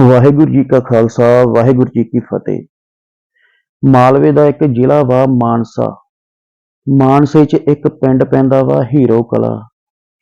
ਵਾਹਿਗੁਰੂ ਜੀ ਕਾ ਖਾਲਸਾ, ਵਾਹਿਗੁਰੂ ਜੀ ਕੀ ਫਤਿਹ। ਮਾਲਵੇ ਦਾ ਇੱਕ ਜ਼ਿਲ੍ਹਾ ਵਾ ਮਾਨਸਾ। ਮਾਨਸੇ 'ਚ ਇੱਕ ਪਿੰਡ ਪੈਂਦਾ ਵਾ ਹੀਰੋ ਕਲਾ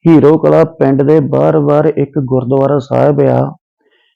ਹੀਰੋ ਕਲਾ ਪਿੰਡ ਦੇ ਬਾਹਰ-ਬਾਹਰ ਇੱਕ ਗੁਰਦੁਆਰਾ ਸਾਹਿਬ ਆ।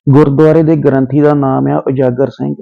ਗੁਰਦੁਆਰੇ ਦੇ ਗ੍ਰੰਥੀ ਦਾ ਨਾਮ ਆ ਉਜਾਗਰ ਸਿੰਘ।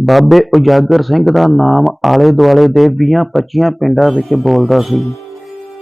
ਬਾਬੇ ਉਜਾਗਰ ਸਿੰਘ ਦਾ ਨਾਮ ਆਲੇ ਦੁਆਲੇ ਦੇ 20-25 ਪਿੰਡਾਂ ਵਿੱਚ ਬੋਲਦਾ ਸੀ।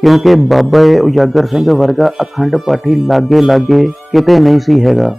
ਕਿਉਂਕਿ ਬਾਬਾ ਇਹ ਉਜਾਗਰ ਸਿੰਘ ਵਰਗਾ ਅਖੰਡ ਪਾਠੀ ਲਾਗੇ ਲਾਗੇ ਕਿਤੇ ਨਹੀਂ ਸੀ ਹੈਗਾ।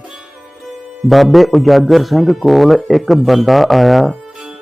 ਬਾਬੇ ਉਜਾਗਰ ਸਿੰਘ ਕੋਲ ਇੱਕ ਬੰਦਾ ਆਇਆ।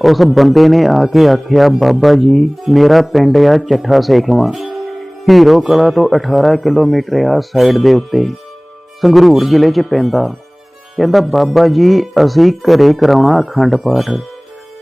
ਉਸ ਬੰਦੇ ਨੇ ਆ ਕੇ ਆਖਿਆ, ਬਾਬਾ ਜੀ, ਮੇਰਾ ਪਿੰਡ ਆ ਚੱਠਾ ਸੇਖਵਾਂ। ਹੀਰੋ ਕਲਾ ਤੋਂ 18 ਕਿਲੋਮੀਟਰ ਆ ਸਾਈਡ ਦੇ ਉੱਤੇ। ਸੰਗਰੂਰ ਜ਼ਿਲ੍ਹੇ 'ਚ ਪੈਂਦਾ। ਕਹਿੰਦਾ, ਬਾਬਾ ਜੀ, ਅਸੀਂ ਘਰੇ ਕਰਾਉਣਾ ਅਖੰਡ ਪਾਠ।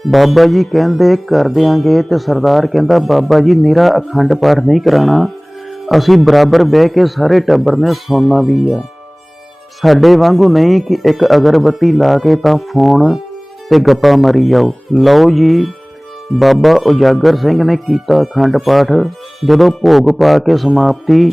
ਬਾਬਾ ਜੀ ਕਹਿੰਦੇ, ਕਰ ਦਿਆਂਗੇ। ਤੇ ਸਰਦਾਰ ਕਹਿੰਦਾ, ਬਾਬਾ ਜੀ ਨਿਰਾ ਅਖੰਡ ਪਾਠ ਨਹੀਂ ਕਰਾਣਾ ਅਸੀਂ ਬਰਾਬਰ ਬਹਿ ਕੇ ਸਾਰੇ ਟੱਬਰ ਨੇ ਸੁਣਨਾ ਵੀ ਆ। ਸਾਡੇ ਵਾਂਗੂ ਨਹੀਂ ਕਿ ਇੱਕ ਅਗਰਬੱਤੀ ਲਾ ਕੇ ਤਾਂ ਫੋਨ ਤੇ ਗੱਪਾਂ ਮਾਰੀ ਜਾਓ। ਲਓ ਜੀ, ਬਾਬਾ ਉਜਾਗਰ ਸਿੰਘ ਨੇ ਕੀਤਾ ਅਖੰਡ ਪਾਠ। ਜਦੋਂ ਭੋਗ ਪਾ ਕੇ ਸਮਾਪਤੀ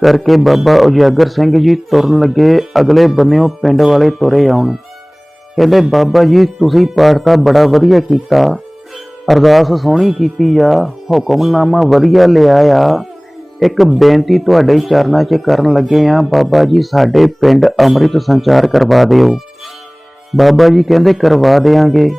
ਕਰਕੇ ਬਾਬਾ ਉਜਾਗਰ ਸਿੰਘ ਜੀ ਤੁਰਨ ਲੱਗੇ, ਅਗਲੇ ਬੰਨਿਓ ਪਿੰਡ ਵਾਲੇ ਤੁਰੇ ਆਉਣ। ਕਹਿੰਦੇ, ਬਾਬਾ ਜੀ, ਤੁਸੀਂ ਪਾਠ ਤਾਂ ਬੜਾ ਵਧੀਆ ਕੀਤਾ। ਅਰਦਾਸ ਸੋਹਣੀ ਕੀਤੀ ਆ, ਹੁਕਮਨਾਮਾ ਵਧੀਆ ਲਿਆ ਆ। ਇੱਕ ਬੇਨਤੀ ਤੁਹਾਡੇ ਚਰਨਾਂ 'ਚ ਕਰਨ ਲੱਗੇ ਆ ਬਾਬਾ ਜੀ, ਸਾਡੇ ਪਿੰਡ ਅੰਮ੍ਰਿਤ ਸੰਚਾਰ ਕਰਵਾ ਦਿਓ। ਬਾਬਾ ਜੀ ਕਹਿੰਦੇ ਕਰਵਾ ਦੇਾਂਗੇ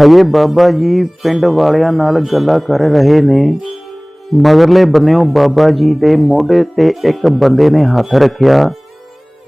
ਹਜੇ ਬਾਬਾ ਜੀ ਪਿੰਡ ਵਾਲਿਆਂ ਨਾਲ ਗੱਲਾਂ ਕਰ ਰਹੇ ਨੇ। ਮਗਰਲੇ ਬੰਨਿਓ ਬਾਬਾ ਜੀ ਦੇ ਮੋਢੇ ਤੇ ਇੱਕ ਬੰਦੇ ਨੇ ਹੱਥ ਰੱਖਿਆ।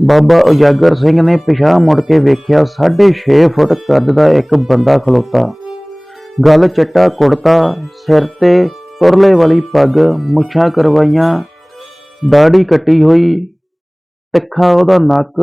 ਬਾਬਾ ਉਜਾਗਰ ਸਿੰਘ ਨੇ ਪਿਛਾਂਹ ਮੁੜ ਕੇ ਵੇਖਿਆ 6.5 ਫੁੱਟ ਕੱਦ ਦਾ ਇੱਕ ਬੰਦਾ ਖਲੋਤਾ। ਗੱਲ ਚੱਟਾ ਕੁੜਤਾ, ਸਿਰ ਤੇ ਤੁਰਲੇ ਵਾਲੀ ਪੱਗ ਮੁੱਛਾਂ ਕਰਵਾਈਆਂ ਦਾੜੀ ਕੱਟੀ ਹੋਈ, ਤਿੱਖਾ ਉਹਦਾ ਨੱਕ,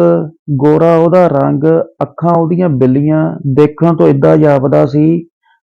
ਗੋਰਾ ਉਹਦਾ ਰੰਗ, ਅੱਖਾਂ ਉਹਦੀਆਂ ਬਿੱਲੀਆਂ, ਦੇਖਣ ਤੋਂ ਇਦਾਂ ਜਾਪਦਾ ਸੀ,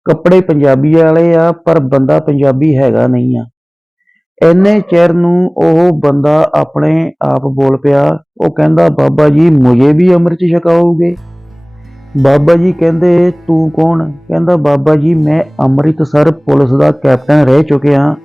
ਕੱਪੜੇ ਪੰਜਾਬੀ ਵਾਲੇ ਆ, ਪਰ ਬੰਦਾ ਪੰਜਾਬੀ ਹੈਗਾ ਨਹੀਂ ਆ। ਇੰਨੇ ਚਿਰ ਨੂੰ ਉਹ ਬੰਦਾ ਆਪਣੇ ਆਪ ਬੋਲ ਪਿਆ, ਉਹ ਕਹਿੰਦਾ, ਬਾਬਾ ਜੀ, ਮੁਝੇ ਵੀ ਅੰਮ੍ਰਿਤ ਛਕਾਓਗੇ? ਬਾਬਾ ਜੀ ਕਹਿੰਦੇ, ਤੂੰ ਕੌਣ? ਕਹਿੰਦਾ, ਬਾਬਾ ਜੀ, ਮੈਂ ਅੰਮ੍ਰਿਤਸਰ ਪੁਲਿਸ ਦਾ ਕੈਪਟਨ ਰਹਿ ਚੁੱਕਿਆ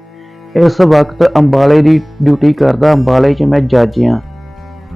ਇਸ ਵਕਤ ਅੰਬਾਲੇ ਦੀ ਡਿਊਟੀ ਕਰਦਾ, ਅੰਬਾਲੇ 'ਚ ਮੈਂ ਜੱਜ ਆ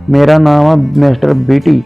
ਮੇਰਾ ਨਾਮ ਆ ਮਿਸਟਰ ਬੀਟੀ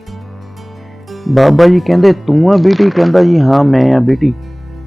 ਬਾਬਾ ਜੀ ਕਹਿੰਦੇ, ਤੂੰ ਆ ਬੀਟੀ ਕਹਿੰਦਾ, ਜੀ ਹਾਂ, ਮੈਂ ਆ ਬੀਟੀ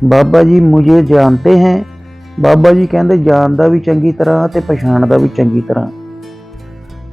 ਬਾਬਾ ਜੀ, ਮੁਝੇ ਜਾਣਤੇ ਹੈ? ਬਾਬਾ ਜੀ ਕਹਿੰਦੇ, ਜਾਣਦਾ ਵੀ ਚੰਗੀ ਤਰ੍ਹਾਂ ਤੇ ਪਛਾਣਦਾ ਵੀ ਚੰਗੀ ਤਰ੍ਹਾਂ।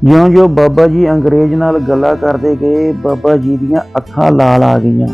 ਜਿਉਂ-ਜਿਉਂ ਬਾਬਾ ਜੀ ਅੰਗਰੇਜ਼ ਨਾਲ ਗੱਲਾਂ ਕਰਦੇ ਗਏ, ਬਾਬਾ ਜੀ ਦੀਆਂ ਅੱਖਾਂ ਲਾਲ ਆ ਗਈਆਂ।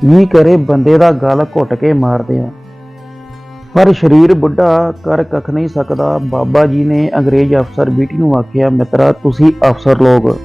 ਕੀ ਕਰੇ ਬੰਦੇ ਦਾ ਗਲ ਘੁੱਟ ਕੇ ਮਾਰਦੇ ਆ। ਪਰ ਸਰੀਰ ਬੁੱਢਾ ਕਰ ਕੱਖ ਨਹੀਂ ਸਕਦਾ। ਬਾਬਾ ਜੀ ਨੇ ਅੰਗਰੇਜ਼ ਅਫਸਰ ਬੀਟੀ ਨੂੰ ਆਖਿਆ, ਮਿੱਤਰਾ, ਤੁਸੀਂ ਅਫਸਰ ਲੋਕ।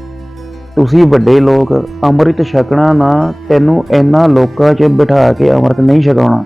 ਤੁਸੀਂ ਵੱਡੇ ਲੋਕ। ਅੰਮ੍ਰਿਤ ਛਕਣਾ ਨਾ, ਤੈਨੂੰ ਇਹਨਾਂ ਲੋਕਾਂ 'ਚ ਬਿਠਾ ਕੇ ਅੰਮ੍ਰਿਤ ਨਹੀਂ ਛਕਾਉਣਾ।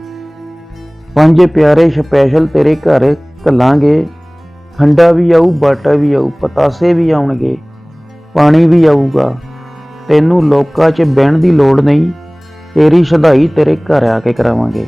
ਪੰਜ ਪਿਆਰੇ ਸਪੈਸ਼ਲ ਤੇਰੇ ਘਰ ਘੱਲਾਂਗੇ। ਖੰਡਾ ਵੀ ਆਊ, ਬਾਟਾ ਵੀ ਆਊ, ਪਤਾਸੇ ਵੀ ਆਉਣਗੇ, ਪਾਣੀ ਵੀ ਆਊਗਾ। ਤੈਨੂੰ ਲੋਕਾਂ 'ਚ ਬਹਿਣ ਦੀ ਲੋੜ ਨਹੀਂ, ਤੇਰੀ ਸ਼ਧਾਈ ਤੇਰੇ ਘਰ ਆ ਕੇ ਕਰਾਵਾਂਗੇ।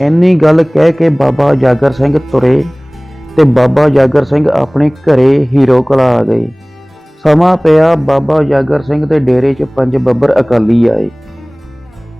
ਇੰਨੀ ਗੱਲ ਕਹਿ ਕੇ ਬਾਬਾ ਜਾਗਰ ਸਿੰਘ ਤੁਰੇ ਤੇ ਬਾਬਾ ਜਾਗਰ ਸਿੰਘ ਆਪਣੇ ਘਰੇ ਹੀਰੋ ਕਲਾ ਆ ਗਏ। ਸਮਾਂ ਪਿਆ, ਬਾਬਾ ਜਾਗਰ ਸਿੰਘ ਦੇ ਡੇਰੇ 'ਚ ਪੰਜ ਬੱਬਰ ਅਕਾਲੀ ਆਏ।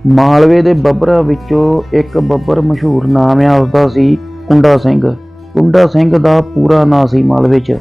ਮਾਲਵੇ ਦੇ ਬੱਬਰਾਂ ਵਿੱਚੋਂ ਇੱਕ ਬੱਬਰ ਮਸ਼ਹੂਰ ਨਾਮ ਆ ਉਸਦਾ ਸੀ ਕੁੰਡਾ ਸਿੰਘ। ਕੁੰਡਾ ਸਿੰਘ ਦਾ ਪੂਰਾ ਨਾਂ ਸੀ ਮਾਲਵੇ 'ਚ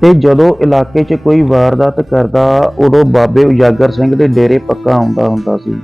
ਤੇ ਜਦੋਂ ਇਲਾਕੇ 'ਚ ਕੋਈ ਵਾਰਦਾਤ ਕਰਦਾ, ਉਦੋਂ ਬਾਬੇ ਉਜਾਗਰ ਸਿੰਘ ਦੇ ਡੇਰੇ ਪੱਕਾ ਆਉਂਦਾ ਹੁੰਦਾ ਸੀ।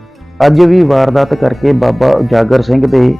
ਅੱਜ ਵੀ ਵਾਰਦਾਤ ਕਰਕੇ ਬਾਬਾ ਉਜਾਗਰ ਸਿੰਘ ਦੇ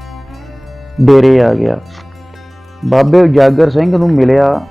ਡੇਰੇ ਆ ਗਿਆ। ਬਾਬੇ ਉਜਾਗਰ ਸਿੰਘ ਨੂੰ ਮਿਲਿਆ।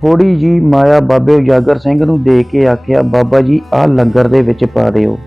ਥੋੜੀ ਜੀ ਮਾਇਆ ਬਾਬੇ ਉਜਾਗਰ ਸਿੰਘ ਨੂੰ ਦੇ ਕੇ ਆਖਿਆ, ਬਾਬਾ ਜੀ, ਆਹ ਲੰਗਰ ਦੇ ਵਿੱਚ ਪਾ ਦਿਓ।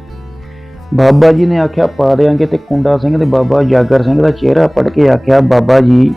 ਬਾਬਾ ਜੀ ਨੇ ਆਖਿਆ, ਪਾ ਦੇਾਂਗੇ ਤੇ ਕੁੰਡਾ ਸਿੰਘ ਤੇ ਬਾਬਾ ਉਜਾਗਰ ਸਿੰਘ ਦਾ ਚਿਹਰਾ ਪੜ ਕੇ ਆਖਿਆ, ਬਾਬਾ ਜੀ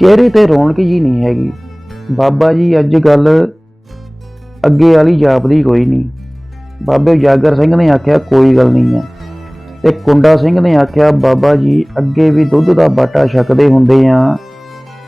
ਚਿਹਰੇ ਤੇ ਰੌਣਕ ਜੀ ਨਹੀਂ ਹੈਗੀ। ਬਾਬਾ ਜੀ, ਅੱਜ ਗੱਲ ਅੱਗੇ ਵਾਲੀ ਜਾਪਦੀ ਕੋਈ ਨਹੀਂ। ਬਾਬੇ ਉਜਾਗਰ ਸਿੰਘ ਨੇ ਆਖਿਆ, ਕੋਈ ਗੱਲ ਨਹੀਂ ਹੈ। ਤੇ ਕੁੰਡਾ ਸਿੰਘ ਨੇ ਆਖਿਆ, ਬਾਬਾ ਜੀ, ਅੱਗੇ ਵੀ ਦੁੱਧ ਦਾ ਬਾਟਾ ਛਕਦੇ ਹੁੰਦੇ ਆ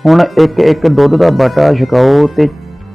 ਹੁਣ ਇੱਕ ਇੱਕ ਦੁੱਧ ਦਾ ਬਾਟਾ ਛਕਾਓ ਤੇ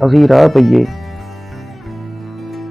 ਅਸੀਂ ਰਾਹ ਪਈਏ।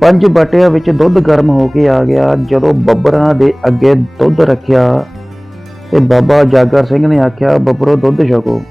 ਪੰਜ ਬਾਟਿਆਂ ਵਿੱਚ ਦੁੱਧ ਗਰਮ ਹੋ ਕੇ ਆ ਗਿਆ। ਜਦੋਂ ਬੱਬਰਾਂ ਦੇ ਅੱਗੇ ਦੁੱਧ ਰੱਖਿਆ ਤੇ ਬਾਬਾ ਜਾਗਰ ਸਿੰਘ ਨੇ ਆਖਿਆ, ਬੱਬਰੋ, ਦੁੱਧ ਛਕੋ।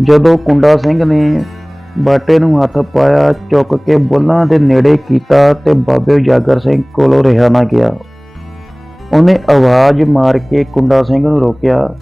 ਜਦੋਂ ਕੁੰਡਾ ਸਿੰਘ ਨੇ ਬਾਟੇ ਨੂੰ ਹੱਥ ਪਾਇਆ, ਚੁੱਕ ਕੇ ਬੁੱਲਾਂ ਦੇ ਨੇੜੇ ਕੀਤਾ ਤੇ ਬਾਬੇ ਉਜਾਗਰ ਸਿੰਘ ਕੋਲੋਂ ਰਿਹਾ ਨਾ ਗਿਆ। ਉਹਨੇ ਆਵਾਜ਼ ਮਾਰ ਕੇ ਕੁੰਡਾ ਸਿੰਘ ਨੂੰ ਰੋਕਿਆ,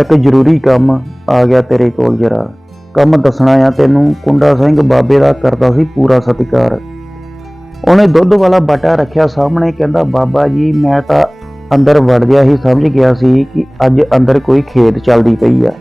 ਇੱਕ ਜ਼ਰੂਰੀ ਕੰਮ ਆ ਗਿਆ ਤੇਰੇ ਕੋਲ ਜਰਾ। ਕੰਮ ਦੱਸਣਾ ਆ ਤੈਨੂੰ, ਕੁੰਡਾ ਸਿੰਘ ਬਾਬੇ ਦਾ ਕਰਦਾ ਸੀ ਪੂਰਾ ਸਤਿਕਾਰ। ਉਹਨੇ ਦੁੱਧ ਵਾਲਾ ਬਾਟਾ ਰੱਖਿਆ ਸਾਹਮਣੇ, ਕਹਿੰਦਾ, ਬਾਬਾ ਜੀ, ਮੈਂ ਤਾਂ ਅੰਦਰ ਵੜ ਗਿਆ ਹੀ ਸਮਝ ਗਿਆ ਸੀ ਕਿ ਅੱਜ ਅੰਦਰ ਕੋਈ ਖੇਡ ਚੱਲਦੀ ਪਈ ਆ।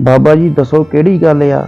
ਬਾਬਾ ਜੀ ਦੱਸੋ ਕਿਹੜੀ ਗੱਲ ਆ?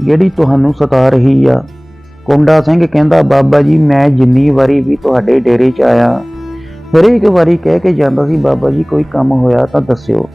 ਜਿਹੜੀ ਤੁਹਾਨੂੰ ਸਤਾ ਰਹੀ ਆ। ਕੁੰਡਾ ਸਿੰਘ ਕਹਿੰਦਾ, ਬਾਬਾ ਜੀ, ਮੈਂ ਜਿੰਨੀ ਵਾਰੀ ਵੀ ਤੁਹਾਡੇ ਡੇਰੇ 'ਚ ਆਇਆ, ਹਰੇਕ ਵਾਰੀ ਕਹਿ ਕੇ ਜਾਂਦਾ ਸੀ, ਬਾਬਾ ਜੀ, ਕੋਈ ਕੰਮ ਹੋਇਆ ਤਾਂ ਦੱਸਿਓ।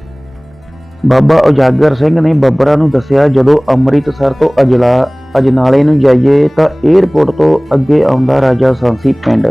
ਬਾਬਾ ਉਜਾਗਰ ਸਿੰਘ ਨੇ ਬੱਬਰਾ ਨੂੰ ਦੱਸਿਆ, ਜਦੋਂ ਅੰਮ੍ਰਿਤਸਰ ਤੋਂ ਅਜਲਾ, ਅਜਨਾਲੇ ਨੂੰ ਜਾਈਏ ਤਾਂ 에ਅਰਪੋਰਟ ਤੋਂ ਅੱਗੇ ਆਉਂਦਾ ਰਾਜਾ ਸਾਂਸੀ ਪਿੰਡ।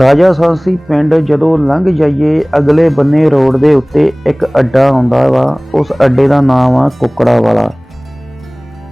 ਰਾਜਾ ਸਾਂਸੀ ਪਿੰਡ ਜਦੋਂ ਲੰਘ ਜਾਈਏ, ਅਗਲੇ ਬੰਨੇ ਰੋਡ ਦੇ ਉੱਤੇ ਇੱਕ ਅੱਡਾ ਆਉਂਦਾ ਵਾ, ਉਸ ਅੱਡੇ ਦਾ ਨਾਮ ਆ ਕੁੱਕੜਾ ਵਾਲਾ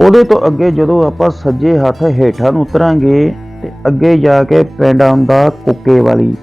ਉਹਦੇ ਤੋਂ ਅੱਗੇ ਜਦੋਂ ਆਪਾਂ ਸੱਜੇ ਹੱਥ ਹੇਠਾਂ ਨੂੰ ਉਤਰਾਂਗੇ, ਤੇ ਅੱਗੇ ਜਾ ਕੇ ਪਿੰਡ ਆਉਂਦਾ ਕੁੱਕੇ ਵਾਲੀ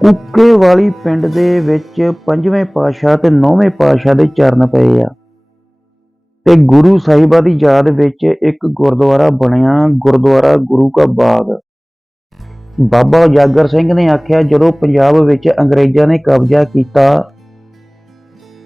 ਕੁੱਕੇ ਵਾਲੀ ਪਿੰਡ ਦੇ ਵਿੱਚ ਪੰਜਵੇਂ ਪਾਤਸ਼ਾਹ ਤੇ ਨੌਵੇਂ ਪਾਤਸ਼ਾਹ ਦੇ ਚਰਨ ਪਏ ਆ। ਤੇ ਗੁਰੂ ਸਾਹਿਬਾਂ ਦੀ ਯਾਦ ਵਿੱਚ ਇੱਕ ਗੁਰਦੁਆਰਾ ਬਣਿਆ, ਗੁਰਦੁਆਰਾ ਗੁਰੂ ਕਾ ਬਾਗ। ਬਾਬਾ ਉਜਾਗਰ ਸਿੰਘ ਨੇ ਆਖਿਆ, ਜਦੋਂ ਪੰਜਾਬ ਵਿੱਚ ਅੰਗਰੇਜ਼ਾਂ ਨੇ ਕਬਜ਼ਾ ਕੀਤਾ,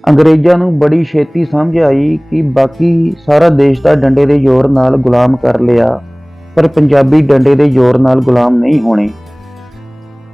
ਅੰਗਰੇਜ਼ਾਂ ਨੂੰ ਬੜੀ ਛੇਤੀ ਸਮਝ ਆਈ ਕਿ ਬਾਕੀ ਸਾਰਾ ਦੇਸ਼ ਦਾ ਡੰਡੇ ਦੇ ਜ਼ੋਰ ਨਾਲ ਗੁਲਾਮ ਕਰ ਲਿਆ, ਪਰ ਪੰਜਾਬੀ ਡੰਡੇ ਦੇ ਜ਼ੋਰ ਨਾਲ ਗੁਲਾਮ ਨਹੀਂ ਹੋਣੇ।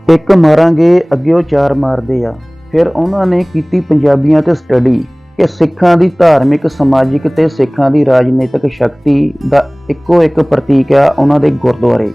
ਇੱਕ ਮਾਰਾਂਗੇ ਅੱਗੇ ਉਹ ਚਾਰ ਮਾਰਦੇ ਆ। ਫਿਰ ਉਹਨਾਂ ਨੇ ਕੀਤੀ ਪੰਜਾਬੀਆਂ ਤੇ ਸਟੱਡੀ ਕਿ ਸਿੱਖਾਂ ਦੀ ਧਾਰਮਿਕ, ਸਮਾਜਿਕ ਤੇ ਸਿੱਖਾਂ ਦੀ ਰਾਜਨੀਤਿਕ ਸ਼ਕਤੀ ਦਾ ਇੱਕੋ ਇੱਕ ਪ੍ਰਤੀਕ ਆ ਉਹਨਾਂ ਦੇ ਗੁਰਦੁਆਰੇ।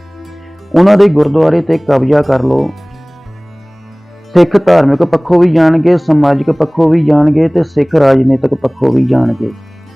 ਉਹਨਾਂ ਦੇ ਗੁਰਦੁਆਰੇ ਤੇ ਕਬਜ਼ਾ ਕਰ ਲਓ। ਸਿੱਖ ਧਾਰਮਿਕ ਪੱਖੋਂ ਵੀ ਜਾਣਗੇ, ਸਮਾਜਿਕ ਪੱਖੋਂ ਵੀ ਜਾਣਗੇ ਤੇ ਸਿੱਖ ਰਾਜਨੀਤਿਕ ਪੱਖੋਂ ਵੀ ਜਾਣਗੇ।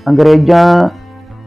ਅੰਗਰੇਜ਼ਾਂ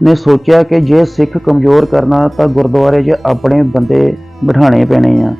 ਨੇ ਸੋਚਿਆ ਕਿ ਜੇ ਸਿੱਖ ਕਮਜ਼ੋਰ ਕਰਨਾ ਤਾਂ ਗੁਰਦੁਆਰੇ 'ਚ ਆਪਣੇ ਬੰਦੇ ਬਿਠਾਣੇ ਪੈਣੇ ਆ।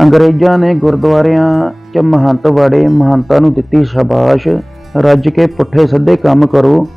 ਅੰਗਰੇਜ਼ਾਂ ਨੇ ਗੁਰਦੁਆਰਿਆਂ 'ਚ ਮਹੰਤ ਵਾੜੇ, ਮਹੰਤਾਂ ਨੂੰ ਦਿੱਤੀ ਸ਼ਾਬਾਸ਼, ਰੱਜ ਕੇ ਪੁੱਠੇ ਸਿੱਧੇ ਕੰਮ ਕਰੋ।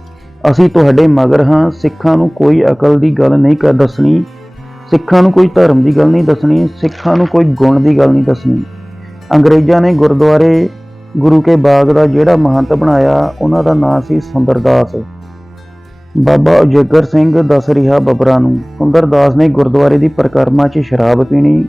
ਅਸੀਂ ਤੁਹਾਡੇ ਮਗਰ ਹਾਂ, ਸਿੱਖਾਂ ਨੂੰ ਕੋਈ ਅਕਲ ਦੀ ਗੱਲ ਨਹੀਂ ਕਰ ਦੱਸਣੀ। ਸਿੱਖਾਂ ਨੂੰ ਕੋਈ ਧਰਮ ਦੀ ਗੱਲ ਨਹੀਂ ਦੱਸਣੀ, ਸਿੱਖਾਂ ਨੂੰ ਕੋਈ ਗੁਣ ਦੀ ਗੱਲ ਨਹੀਂ ਦੱਸਣੀ। ਅੰਗਰੇਜ਼ਾਂ ਨੇ ਗੁਰਦੁਆਰੇ ਗੁਰੂ ਕੇ ਬਾਗ ਦਾ ਜਿਹੜਾ ਮਹੰਤ ਬਣਾਇਆ, ਉਹਨਾਂ ਦਾ ਨਾਂ ਸੀ ਸੁੰਦਰਦਾਸ ਬਾਬਾ ਉਜੇਗਰ ਸਿੰਘ ਦੱਸ ਰਿਹਾ ਬੱਬਰਾਂ ਨੂੰ ਸੁੰਦਰਦਾਸ ਨੇ ਗੁਰਦੁਆਰੇ ਦੀ ਪਰਿਕਰਮਾ 'ਚ ਸ਼ਰਾਬ ਪੀਣੀ,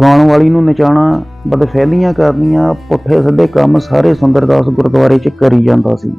ਗਾਉਣ ਵਾਲੀ ਨੂੰ ਨਚਾਉਣਾ, ਬਦਫੈਲੀਆਂ ਕਰਨੀਆਂ, ਪੁੱਠੇ ਸਿੱਧੇ ਕੰਮ ਸਾਰੇ ਸੁੰਦਰਦਾਸ ਗੁਰਦੁਆਰੇ 'ਚ ਕਰੀ ਜਾਂਦਾ ਸੀ।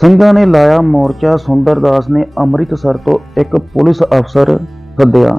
ਸਿੰਘਾਂ ਨੇ ਲਾਇਆ ਮੋਰਚਾ ਸੁੰਦਰਦਾਸ ਨੇ ਅੰਮ੍ਰਿਤਸਰ ਤੋਂ ਇੱਕ ਪੁਲਿਸ ਅਫਸਰ ਸੱਦਿਆ।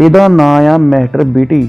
ਇਹਦਾ ਨਾਂ ਆ ਮੈਸਟਰ ਬੀਟੀ।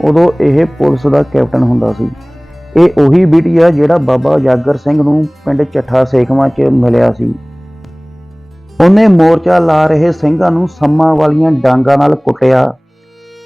ਉਦੋਂ ਇਹ ਪੁਲਿਸ ਦਾ ਕੈਪਟਨ ਹੁੰਦਾ ਸੀ। ਇਹ ਉਹੀ ਬੀਟੀ ਆ ਜਿਹੜਾ ਬਾਬਾ ਜਾਗਰ ਸਿੰਘ ਨੂੰ ਪਿੰਡ ਚੱਠਾ ਸੇਖਵਾਂ 'ਚ ਮਿਲਿਆ ਸੀ। ਉਹਨੇ ਮੋਰਚਾ ਲਾ ਰਹੇ ਸਿੰਘਾਂ ਨੂੰ ਸੰਮਾਂ ਵਾਲੀਆਂ ਡਾਂਗਾਂ ਨਾਲ ਕੁੱਟਿਆ।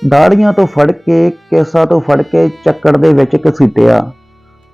ਦਾੜੀਆਂ ਤੋਂ ਫੜ ਕੇ, ਕੇਸਾਂ ਤੋਂ ਫੜ ਕੇ, ਚੱਕੜ ਦੇ ਵਿੱਚ ਘਸੀਟਿਆ।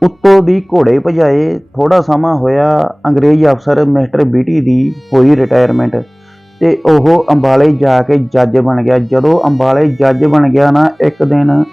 ਉੱਤੋਂ ਦੀ ਘੋੜੇ ਭਜਾਏ ਥੋੜਾ ਸਮਾਂ ਹੋਇਆ ਅੰਗਰੇਜ਼ ਅਫਸਰ ਮਿਸਟਰ ਬੀਟੀ ਦੀ ਹੋਈ ਰਿਟਾਇਰਮੈਂਟ ਤੇ ਉਹ ਅੰਬਾਲੇ ਜਾ ਕੇ ਜੱਜ ਬਣ ਗਿਆ। ਜਦੋਂ ਅੰਬਾਲੇ ਜੱਜ ਬਣ ਗਿਆ ਨਾ, ਇੱਕ ਦਿਨ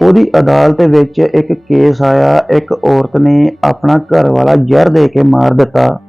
ਉਹਦੀ ਅਦਾਲਤ ਵਿੱਚ ਇੱਕ ਕੇਸ ਆਇਆ। ਇੱਕ ਔਰਤ ਨੇ ਆਪਣਾ ਘਰ ਵਾਲਾ ਜ਼ਹਿਰ ਦੇ ਕੇ ਮਾਰ ਦਿੱਤਾ।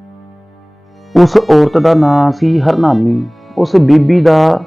ਉਸ ਔਰਤ ਦਾ ਨਾਂ ਸੀ ਹਰਨਾਮੀ। ਉਸ ਬੀਬੀ ਦਾ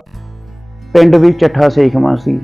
ਪਿੰਡ ਵੀ ਚੱਠਾ ਸੇਖਵਾਂ ਸੀ,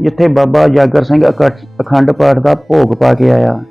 ਜਿੱਥੇ ਬਾਬਾ ਜਾਗਰ ਸਿੰਘ ਅਕਟ- ਅਖੰਡ ਪਾਠ ਦਾ ਭੋਗ ਪਾ ਕੇ ਆਇਆ।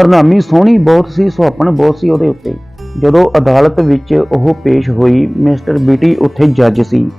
ਹਰਨਾਮੀ ਸੋਹਣੀ ਬਹੁਤ ਸੀ, ਸੁਹੱਪਣ ਬਹੁਤ ਸੀ ਉਹਦੇ ਉੱਤੇ। ਜਦੋਂ ਅਦਾਲਤ ਵਿੱਚ ਉਹ ਪੇਸ਼ ਹੋਈ, ਮਿਸਟਰ ਬੀਟੀ ਉੱਥੇ ਜੱਜ ਸੀ।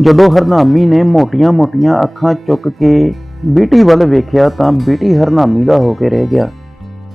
ਜਦੋਂ ਹਰਨਾਮੀ ਨੇ ਮੋਟੀਆਂ-ਮੋਟੀਆਂ ਅੱਖਾਂ ਚੁੱਕ ਕੇ ਬੀਟੀ ਵੱਲ ਵੇਖਿਆ ਤਾਂ ਬੀਟੀ ਹਰਨਾਮੀ ਦਾ ਹੋ ਕੇ ਰਹਿ ਗਿਆ।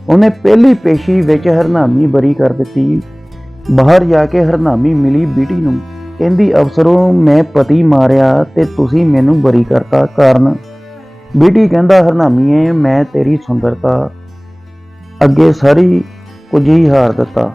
ਉਹਨੇ ਪਹਿਲੀ ਪੇਸ਼ੀ ਵਿੱਚ ਹਰਨਾਮੀ ਬਰੀ ਕਰ ਦਿੱਤੀ। ਬਾਹਰ ਜਾ ਕੇ ਹਰਨਾਮੀ ਮਿਲੀ ਬੀਟੀ ਨੂੰ। ਕਹਿੰਦੀ, ਅਫਸਰੋਂ, ਮੈਂ ਪਤੀ ਮਾਰਿਆ ਤੇ ਤੁਸੀਂ ਮੈਨੂੰ ਬਰੀ ਕਰਤਾ ਕਾਰਨ। ਬੀਟੀ ਕਹਿੰਦਾ, ਹਰਨਾਮੀਏ, ਮੈਂ ਤੇਰੀ ਸੁੰਦਰਤਾ ਅੱਗੇ ਸਾਰੀ ਕੁਝ ਹੀ ਹਾਰ ਦਿੱਤਾ।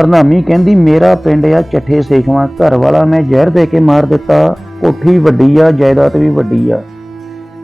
ਹਰਨਾਮੀ ਕਹਿੰਦੀ, ਮੇਰਾ ਪਿੰਡ ਆ ਚੱਠੇ ਸੇਖਵਾਂ ਘਰ ਵਾਲਾ ਮੈਂ ਜ਼ਹਿਰ ਦੇ ਕੇ ਮਾਰ ਦਿੱਤਾ, ਕੋਠੀ ਵੱਡੀ ਆ, ਜਾਇਦਾਦ ਵੀ ਵੱਡੀ ਆ।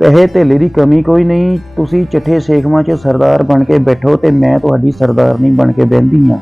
ਪੈਸੇ ਧੇਲੇ ਦੀ ਕਮੀ ਕੋਈ ਨਹੀਂ, ਤੁਸੀਂ ਚੱਠੇ ਸੇਖਵਾਂ 'ਚ ਸਰਦਾਰ ਬਣ ਕੇ ਬੈਠੋ ਤੇ ਮੈਂ ਤੁਹਾਡੀ ਸਰਦਾਰਨੀ ਬਣ ਕੇ ਬਹਿੰਦੀ ਆ।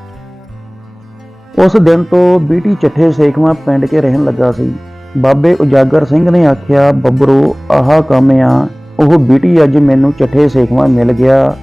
ਉਸ ਦਿਨ ਤੋਂ ਬੀਟੀ ਚੱਠੇ ਸੇਖਵਾਂ ਪਿੰਡ 'ਚ ਰਹਿਣ ਲੱਗਾ ਸੀ। ਬਾਬੇ ਉਜਾਗਰ ਸਿੰਘ ਨੇ ਆਖਿਆ, ਬੱਬਰੋ, ਆਹਾ ਕੰਮ ਆ, ਉਹ ਬੀਟੀ ਅੱਜ ਮੈਨੂੰ ਚੱਠੇ ਸੇਖਵਾਂ ਮਿਲ ਗਿਆ।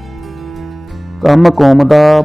ਕੰਮ ਕੌਮ ਦਾ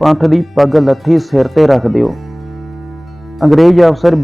ਪੰਥ ਦੀ ਪੱਗ ਲੱਥੀ ਸਿਰ ਤੇ ਰੱਖ ਦਿਓ। ਅੰਗਰੇਜ਼ ਅਫਸਰ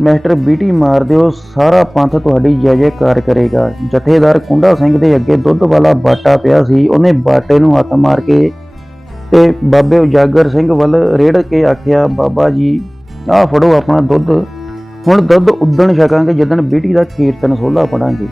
ਮਾਸਟਰ ਬੀਟੀ ਮਾਰ ਦਿਓ, ਸਾਰਾ ਪੰਥ ਤੁਹਾਡੀ ਜੈ ਜੈਕਾਰ ਕਰੇਗਾ। ਜਥੇਦਾਰ ਕੁੰਡਾ ਸਿੰਘ ਦੇ ਅੱਗੇ ਦੁੱਧ ਵਾਲਾ ਬਾਟਾ ਪਿਆ ਸੀ, ਉਹਨੇ ਬਾਟੇ ਨੂੰ ਹੱਥ ਮਾਰ ਕੇ ਤੇ ਬਾਬੇ ਉਜਾਗਰ ਸਿੰਘ ਵੱਲ ਰੇੜ ਕੇ ਆਖਿਆ, ਬਾਬਾ ਜੀ, ਆਹ ਫੜੋ ਆਪਣਾ ਦੁੱਧ। ਹੁਣ ਦੁੱਧ ਉਦਣ ਛਕਾਂਗੇ ਜਦੋਂ ਬੀਟੀ ਦਾ ਕੀਰਤਨ ਸੋਲਾ ਪੜਾਂਗੇ।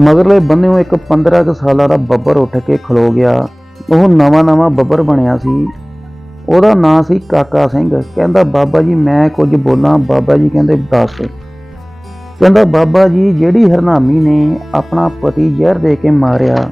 ਮਗਰਲੇ ਬੰਨਿਓ ਇੱਕ 15 ਕੁ ਸਾਲਾਂ ਦਾ ਬੱਬਰ ਉੱਠ ਕੇ ਖਲੋ ਗਿਆ। ਉਹ ਨਵਾਂ ਨਵਾਂ ਬੱਬਰ ਬਣਿਆ ਸੀ। ਉਹਦਾ ਨਾਂ ਸੀ ਕਾਕਾ ਸਿੰਘ। ਕਹਿੰਦਾ, ਬਾਬਾ ਜੀ, ਮੈਂ ਕੁਝ ਬੋਲਾਂ। ਬਾਬਾ ਜੀ ਕਹਿੰਦੇ, ਦੱਸ। ਕਹਿੰਦਾ, ਬਾਬਾ ਜੀ, ਜਿਹੜੀ ਹਰਨਾਮੀ ਨੇ ਆਪਣਾ ਪਤੀ ਜ਼ਹਿਰ ਦੇ ਕੇ ਮਾਰਿਆ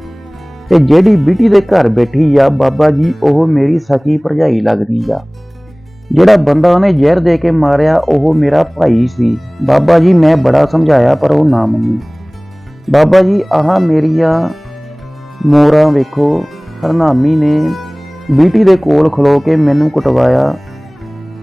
ਤੇ ਜਿਹੜੀ ਬੀਟੀ ਦੇ ਘਰ ਬੈਠੀ ਆ, ਬਾਬਾ ਜੀ, ਉਹ ਮੇਰੀ ਸਕੀ ਭਰਜਾਈ ਲੱਗਦੀ ਆ। ਜਿਹੜਾ ਬੰਦਾ ਉਹਨੇ ਜ਼ਹਿਰ ਦੇ ਕੇ ਮਾਰਿਆ, ਉਹ ਮੇਰਾ ਭਾਈ ਸੀ। ਬਾਬਾ ਜੀ, ਮੈਂ ਬੜਾ ਸਮਝਾਇਆ, ਪਰ ਉਹ ਨਾ ਮੰਨੀ ਬਾਬਾ ਜੀ, ਆਹ ਮੇਰੀਆਂ ਮੋਰਾਂ ਵੇਖੋ। ਹਰਨਾਮੀ ਨੇ ਬੀਟੀ ਦੇ ਕੋਲ ਖਲੋ ਕੇ ਮੈਨੂੰ ਕੁਟਵਾਇਆ।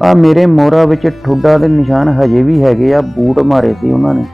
ਆ ਮੇਰੇ ਮੋਰਾ ਵਿੱਚ ਠੁੱਡਾ ਦੇ ਨਿਸ਼ਾਨ ਹਜੇ ਵੀ ਹੈਗੇ ਆ, ਬੂਟ ਮਾਰੇ ਸੀ ਉਹਨਾਂ ਨੇ।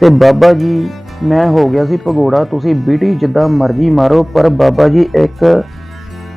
ਤੇ ਬਾਬਾ ਜੀ, ਮੈਂ ਹੋ ਗਿਆ ਸੀ ਭਗੋੜਾ, ਤੁਸੀਂ ਬੀਟੀ ਜਿੱਦਾਂ ਮਰਜ਼ੀ ਮਾਰੋ, ਪਰ ਬਾਬਾ ਜੀ ਇੱਕ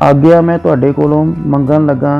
ਆਗਿਆ ਮੈਂ ਤੁਹਾਡੇ ਕੋਲੋਂ ਮੰਗਣ ਲੱਗਾ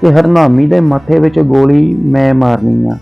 ਕਿ ਹਰਨਾਮੀ ਦੇ ਮੱਥੇ ਵਿੱਚ ਗੋਲੀ ਮੈਂ ਮਾਰਨੀ ਆ,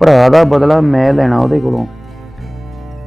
ਭਰਾ ਦਾ ਬਦਲਾ ਮੈਂ ਲੈਣਾ ਉਹਦੇ ਕੋਲੋਂ।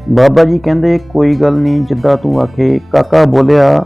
ਬਾਬਾ ਜੀ ਕਹਿੰਦੇ, ਕੋਈ ਗੱਲ ਨਹੀਂ, ਜਿੱਦਾਂ ਤੂੰ ਆਖੇ, ਕਾਕਾ ਬੋਲਿਆ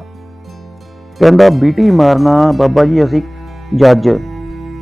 ਕਹਿੰਦਾ, ਬੀਟੀ ਮਾਰਨਾ ਬਾਬਾ ਜੀ, ਅਸੀਂ ਜੱਜ।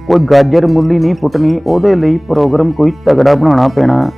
ਕੋਈ ਗਾਜਰ ਮੁੱਲੀ ਨਹੀਂ ਪੁੱਟਣੀ, ਉਹਦੇ ਲਈ ਪ੍ਰੋਗਰਾਮ ਕੋਈ ਤਗੜਾ ਬਣਾਉਣਾ ਪੈਣਾ।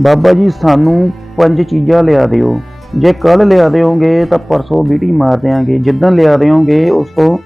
ਬਾਬਾ ਜੀ, ਸਾਨੂੰ ਪੰਜ ਚੀਜ਼ਾਂ ਲਿਆ ਦਿਓ। ਜੇ ਕੱਲ ਲਿਆ ਦਿਓਗੇ, ਤਾਂ ਪਰਸੋਂ ਬੀਟੀ ਮਾਰ ਦਿਆਂਗੇ। ਜਿੱਦਣ ਲਿਆ ਦਿਓਗੇ, ਉਸ ਤੋਂ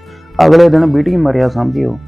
ਅਗਲੇ ਦਿਨ ਬੀਟੀ ਮਰਿਆ ਸਮਝਿਓ।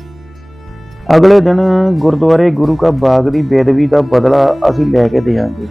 ਅਗਲੇ ਦਿਨ ਗੁਰਦੁਆਰੇ ਗੁਰੂ ਕਾ ਬਾਗ ਦੀ ਬੇਦਵੀ ਦਾ ਬਦਲਾ ਅਸੀਂ ਲੈ ਕੇ ਦੇਵਾਂਗੇ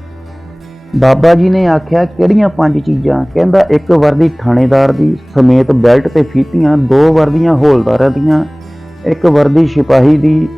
ਬਾਬਾ ਜੀ ਨੇ ਆਖਿਆ, ਕਿਹੜੀਆਂ ਪੰਜ ਚੀਜ਼ਾਂ? ਕਹਿੰਦਾ, ਇੱਕ ਵਰਦੀ ਥਾਣੇਦਾਰ ਦੀ, ਸਮੇਤ ਬੈਲਟ ਤੇ ਫੀਤੀਆਂ, ਦੋ ਵਰਦੀਆਂ ਹੌਲਦਾਰਾਂ ਦੀਆਂ, ਇੱਕ ਵਰਦੀ ਸਿਪਾਹੀ ਦੀ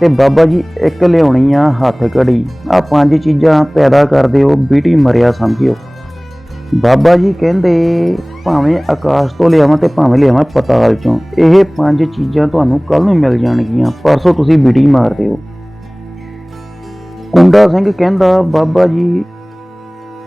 ਤੇ ਬਾਬਾ ਜੀ ਇੱਕ ਲਿਆਉਣੀ ਆ ਹੱਥ ਘੜੀ। ਆ ਪੰਜ ਚੀਜ਼ਾਂ ਪੈਦਾ ਕਰ ਦਿਓ, ਬੀਟੀ ਮਰਿਆ ਸਮਝਿਓ। ਬਾਬਾ ਜੀ ਕਹਿੰਦੇ, ਭਾਵੇਂ ਆਕਾਸ਼ ਤੋਂ ਲਿਆਵਾਂ ਤੇ ਭਾਵੇਂ ਲਿਆਵਾਂ ਪਤਾਲ ਚੋਂ, ਇਹ ਪੰਜ ਚੀਜ਼ਾਂ ਤੁਹਾਨੂੰ ਕੱਲ ਨੂੰ ਮਿਲ ਜਾਣਗੀਆਂ, ਪਰਸੋਂ ਤੁਸੀਂ ਬੀਟੀ ਮਾਰ ਦਿਓ। ਕੁੰਡਾ ਸਿੰਘ ਕਹਿੰਦਾ, ਬਾਬਾ ਜੀ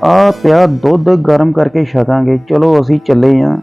ਆ ਪਿਆ ਦੁੱਧ ਗਰਮ ਕਰਕੇ ਛਕਾਂਗੇ। ਚਲੋ ਅਸੀਂ ਚੱਲੇ ਆਂ।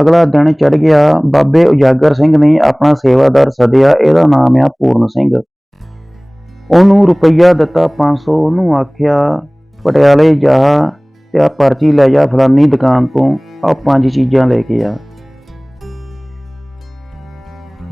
ਅਗਲਾ ਦਿਨ ਚੜ ਗਿਆ। ਬਾਬੇ ਉਜਾਗਰ ਸਿੰਘ ਨੇ ਆਪਣਾ ਸੇਵਾਦਾਰ ਸੱਦਿਆ। ਇਹਦਾ ਨਾਮ ਆ ਪੂਰਨ ਸਿੰਘ। ਉਹਨੂੰ ਰੁਪਈਆ ਦਿੱਤਾ 500 ਉਹਨੂੰ ਆਖਿਆ, ਪਟਿਆਲੇ ਜਾ ਤੇ ਆ ਪਰਚੀ ਲੈ ਜਾ ਫਲਾਨੀ ਦੁਕਾਨ ਤੋਂ। ਆ ਪੰਜ ਚੀਜ਼ਾਂ ਲੈ ਕੇ ਆ।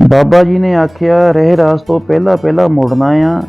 ਬਾਬਾ ਜੀ ਨੇ ਆਖਿਆ, ਰਹਿ ਰਾਸ ਤੋਂ ਪਹਿਲਾਂ ਪਹਿਲਾਂ ਮੁੜਨਾ ਆ।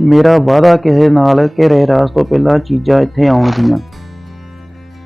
ਮੇਰਾ ਵਾਅਦਾ ਕਿਸੇ ਨਾਲ ਕਿ ਰਹਿ ਰਾਸ ਤੋਂ ਪਹਿਲਾਂ ਚੀਜ਼ਾਂ ਇੱਥੇ ਆਉਣਗੀਆਂ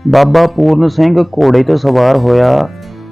ਬਾਬਾ ਪੂਰਨ ਸਿੰਘ ਘੋੜੇ ਤੇ ਸਵਾਰ ਹੋਇਆ।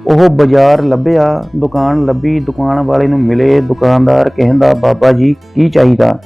ਉਹ ਬਾਜ਼ਾਰ ਲੱਭਿਆ। ਦੁਕਾਨ ਲੱਭੀ। ਦੁਕਾਨ ਵਾਲੇ ਨੂੰ ਮਿਲੇ। ਦੁਕਾਨਦਾਰ ਕਹਿੰਦਾ, ਬਾਬਾ ਜੀ, ਕੀ ਚਾਹੀਦਾ?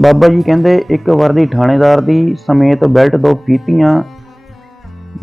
ਬਾਬਾ ਜੀ ਕਹਿੰਦੇ, ਇੱਕ ਵਰਦੀ ਥਾਣੇਦਾਰ ਦੀ ਸਮੇਤ ਬੈਲਟ ਦੋ ਫੀਤੀਆਂ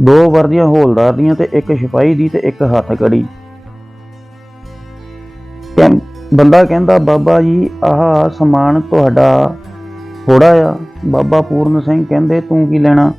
ਦੋ ਵਰਦੀਆਂ ਹੌਲਦਾਰ ਦੀਆਂ ਤੇ ਇੱਕ ਸਿਪਾਹੀ ਦੀ ਤੇ ਇੱਕ ਹੱਥ ਕੜੀ ਕਹਿੰ- ਬੰਦਾ ਕਹਿੰਦਾ, ਬਾਬਾ ਜੀ, ਆਹ ਸਮਾਨ ਤੁਹਾਡਾ ਥੋੜਾ ਆ। ਬਾਬਾ ਪੂਰਨ ਸਿੰਘ ਕਹਿੰਦੇ, ਤੂੰ ਕੀ ਲੈਣਾ?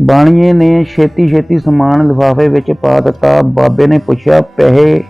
ਬਾਣੀਏ ਨੇ ਛੇਤੀ ਛੇਤੀ ਸਮਾਨ ਲਿਫਾਫੇ ਵਿੱਚ ਪਾ ਦਿੱਤਾ। ਬਾਬੇ ਨੇ ਪੁੱਛਿਆ, ਪੈਸੇ?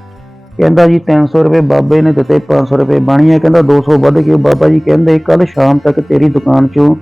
ਕਹਿੰਦਾ ਜੀ 300 ਰੁਪਏ ਬਾਬੇ ਨੇ ਦਿੱਤੇ 500 ਰੁਪਏ ਬਾਣੀਆ ਕਹਿੰਦਾ 200 ਵੱਧ ਕੇ ਬਾਬਾ ਜੀ ਕਹਿੰਦੇ ਕੱਲ ਸ਼ਾਮ ਤੱਕ ਤੇਰੀ ਦੁਕਾਨ 'ਚੋਂ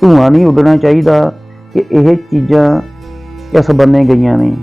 ਧੂਆਂ ਨਹੀਂ ਉੱਡਣਾ ਚਾਹੀਦਾ ਕਿ ਇਹ ਚੀਜ਼ਾਂ ਕਿਸ ਬੰਨੇ ਗਈਆਂ ਨੇ।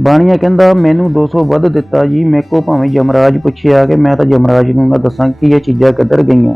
ਬਾਣੀਆ ਕਹਿੰਦਾ, ਮੈਨੂੰ 200 ਵੱਧ ਦਿੱਤਾ ਜੀ। ਮੇਰੇ ਕੋ ਭਾਵੇਂ ਜਮਰਾਜ ਪੁੱਛਿਆ ਕਿ ਮੈਂ ਤਾਂ ਜਮਰਾਜ ਨੂੰ ਨਾ ਦੱਸਾਂ ਕਿ ਇਹ ਚੀਜ਼ਾਂ ਕਿੱਧਰ ਗਈਆਂ।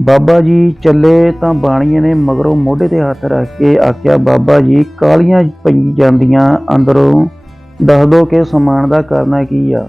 ਬਾਬਾ ਜੀ ਚੱਲੇ ਤਾਂ ਬਾਣੀਏ ਨੇ ਮਗਰੋਂ ਮੋਢੇ ਤੇ ਹੱਥ ਰੱਖ ਕੇ ਆਖਿਆ, ਬਾਬਾ ਜੀ, ਕਾਲੀਆਂ ਪਈ ਜਾਂਦੀਆਂ, ਅੰਦਰੋਂ ਦੱਸ ਦੋ ਕਿ ਸਮਾਨ ਦਾ ਕਰਨਾ ਕੀ ਆ?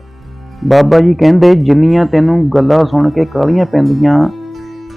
ਬਾਬਾ ਜੀ ਕਹਿੰਦੇ, ਜਿੰਨੀਆਂ ਤੈਨੂੰ ਗੱਲਾਂ ਸੁਣ ਕੇ ਕਾਲੀਆਂ ਪੈਂਦੀਆਂ,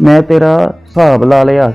ਮੈਂ ਤੇਰਾ ਹਿਸਾਬ ਲਾ ਲਿਆ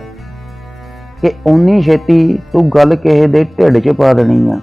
ਕਿ ਉਨੀ ਛੇਤੀ ਤੂੰ ਗੱਲ ਕਿਸੇ ਦੇ ਢਿੱਡ 'ਚ ਪਾ ਦੇਣੀ ਆ।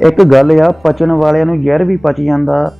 ਇੱਕ ਗੱਲ ਆ ਪਚਣ ਵਾਲਿਆਂ ਨੂੰ ਜ਼ਹਿਰ ਵੀ ਪਚ ਜਾਂਦਾ,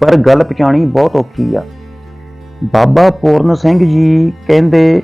ਪਰ ਗੱਲ ਪਚਾਣੀ ਬਹੁਤ ਔਖੀ ਆ। ਬਾਬਾ ਪੂਰਨ ਸਿੰਘ ਜੀ ਕਹਿੰਦੇ,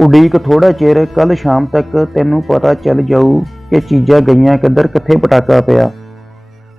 ਉਡੀਕ ਥੋੜਾ ਚਿਰ ਕੱਲ ਸ਼ਾਮ ਤੱਕ ਤੈਨੂੰ ਪਤਾ ਚੱਲ ਜਾਊ ਕਿ ਚੀਜ਼ਾਂ ਗਈਆਂ ਕਿੱਧਰ, ਕਿੱਥੇ ਪਟਾਕਾ ਪਿਆ।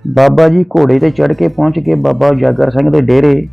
ਬਾਬਾ ਜੀ ਘੋੜੇ ਤੇ ਚੜ ਕੇ ਪਹੁੰਚ ਕੇ ਬਾਬਾ ਉਜਾਗਰ ਸਿੰਘ ਦੇ ਡੇਰੇ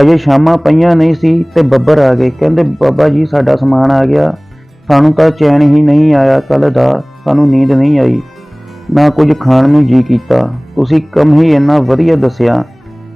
ਹਜੇ ਸ਼ਾਮਾਂ ਪਈਆਂ ਨਹੀਂ ਸੀ ਤੇ ਬੱਬਰ ਆ ਗਏ। ਕਹਿੰਦੇ, ਬਾਬਾ ਜੀ, ਸਾਡਾ ਸਮਾਨ ਆ ਗਿਆ। ਸਾਨੂੰ ਤਾਂ ਚੈਨ ਹੀ ਨਹੀਂ ਆਇਆ ਕੱਲ ਦਾ। ਸਾਨੂੰ ਨੀਂਦ ਨਹੀਂ ਆਈ। ਨਾ ਕੁਝ ਖਾਣ ਨੂੰ ਜੀ ਕੀਤਾ। ਤੁਸੀਂ ਕੰਮ ਹੀ ਇੰਨਾ ਵਧੀਆ ਦੱਸਿਆ।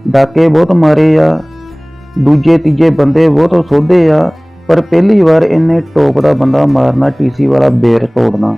ਡਾਕੇ ਬਹੁਤ ਮਾਰੇ ਆ। ਦੂਜੇ, ਤੀਜੇ ਬੰਦੇ ਬਹੁਤ ਸੋਧੇ ਆ, ਪਰ ਪਹਿਲੀ ਵਾਰ ਇਹਨੇ ਟੋਪ ਦਾ ਬੰਦਾ ਮਾਰਨਾ ਟੀਸੀ ਵਾਲਾ ਬੇਰ ਤੋੜਨਾ।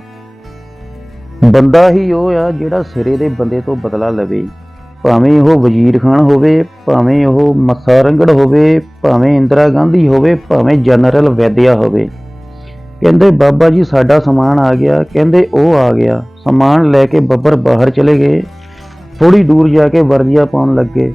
ਬੰਦਾ ਹੀ ਉਹ ਆ ਜਿਹੜਾ ਸਿਰੇ ਦੇ ਬੰਦੇ ਤੋਂ ਬਦਲਾ ਲਵੇ। ਭਾਵੇਂ ਉਹ ਵਜ਼ੀਰ ਖਾਨ ਹੋਵੇ, ਭਾਵੇਂ ਉਹ ਮੱਸਾ ਰੰਗੜ ਹੋਵੇ, ਭਾਵੇਂ ਇੰਦਰਾ ਗਾਂਧੀ ਹੋਵੇ, ਭਾਵੇਂ ਜਨਰਲ ਵੈਦਿਆ ਹੋਵੇ। ਕਹਿੰਦੇ, ਬਾਬਾ ਜੀ, ਸਾਡਾ ਸਮਾਨ ਆ ਗਿਆ। ਕਹਿੰਦੇ, ਉਹ ਆ ਗਿਆ। ਸਮਾਨ ਲੈ ਕੇ ਬੱਬਰ ਬਾਹਰ ਚਲੇ ਗਏ। ਥੋੜੀ ਦੂਰ ਜਾ ਕੇ ਵਰਦੀਆਂ ਪਾਉਣ ਲੱਗੇ।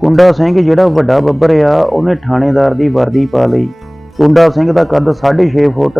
ਕੁੰਡਾ ਸਿੰਘ ਜਿਹੜਾ ਵੱਡਾ ਬੱਬਰ ਆ, ਉਹਨੇ ਥਾਣੇਦਾਰ ਦੀ ਵਰਦੀ ਪਾ ਲਈ। ਕੁੰਡਾ ਸਿੰਘ ਦਾ ਕੱਦ 6.5 ਫੁੱਟ,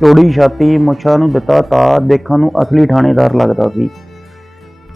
ਚੌੜੀ ਛਾਤੀ ਮੁੱਛਾਂ ਨੂੰ ਦਿੱਤਾ ਤਾ ਦੇਖਣ ਨੂੰ ਅਸਲੀ ਥਾਣੇਦਾਰ ਲੱਗਦਾ ਸੀ।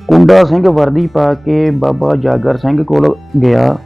ਕੁੰਡਾ ਸਿੰਘ ਵਰਦੀ ਪਾ ਕੇ ਬਾਬਾ ਜਾਗਰ ਸਿੰਘ ਕੋਲ ਗਿਆ।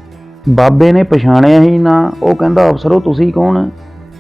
ਬਾਬੇ ਨੇ ਪਛਾਣਿਆ ਹੀ ਨਾ। ਉਹ ਕਹਿੰਦਾ, ਅਫਸਰੋ ਤੁਸੀਂ ਕੌਣ?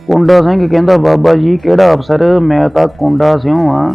ਕੁੰਡਾ ਸਿੰਘ ਕਹਿੰਦਾ, ਬਾਬਾ ਜੀ, ਕਿਹੜਾ ਅਫਸਰ? ਮੈਂ ਤਾਂ ਕੁੰਡਾ ਸਿਉ ਆ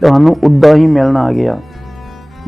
ਤੁਹਾਨੂੰ ਉੱਦਾਂ ਹੀ ਮਿਲਣ ਆ ਗਿਆ।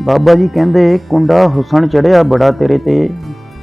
ਬਾਬਾ ਜੀ ਕਹਿੰਦੇ, ਕੁੰਡਾ ਹੁਸਨ ਚੜਿਆ ਬੜਾ ਤੇਰੇ ਤੇ।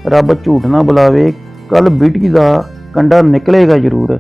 ਰੱਬ ਝੂਠ ਨਾ ਬੁਲਾਵੇ। ਕੱਲ ਬੀਟੀ ਦਾ ਕੰਡਾ ਨਿਕਲੇਗਾ ਜ਼ਰੂਰ।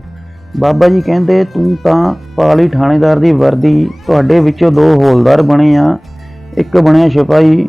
ਬਾਬਾ ਜੀ ਕਹਿੰਦੇ, ਤੂੰ ਤਾਂ ਪਾਲੀ ਥਾਣੇਦਾਰ ਦੀ ਵਰਦੀ, ਤੁਹਾਡੇ ਵਿੱਚੋਂ ਦੋ ਹੌਲਦਾਰ ਬਣੇ ਆ। ਇੱਕ ਬਣਿਆ ਸਿਪਾਹੀ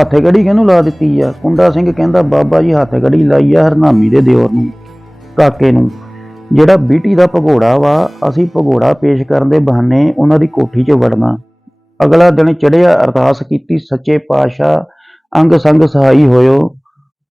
ਹੱਥਗੜੀ ਕਿਹਨੂੰ ਲਾ ਦਿੱਤੀ ਆ? ਕੁੰਡਾ ਸਿੰਘ ਕਹਿੰਦਾ, ਬਾਬਾ ਜੀ ਹੱਥਗੜੀ ਲਾਈ ਆ ਹਰਨਾਮੀ ਦੇ ਦਿਓਰ ਨੂੰ, ਕਾਕੇ ਨੂੰ। ਜਿਹੜਾ ਬੀਟੀ ਦਾ ਭਗੋੜਾ ਵਾ, ਅਸੀਂ ਭਗੋੜਾ ਪੇਸ਼ ਕਰਨ ਦੇ ਬਹਾਨੇ ਉਹਨਾਂ ਦੀ ਕੋਠੀ 'ਚ ਵੜਨਾ। ਅਗਲਾ ਦਿਨ ਚੜਿਆ ਅਰਦਾਸ ਕੀਤੀ, ਸੱਚੇ ਪਾਤਸ਼ਾਹ, ਅੰਗ ਸੰਗ ਸਹਾਈ ਹੋਇਓ।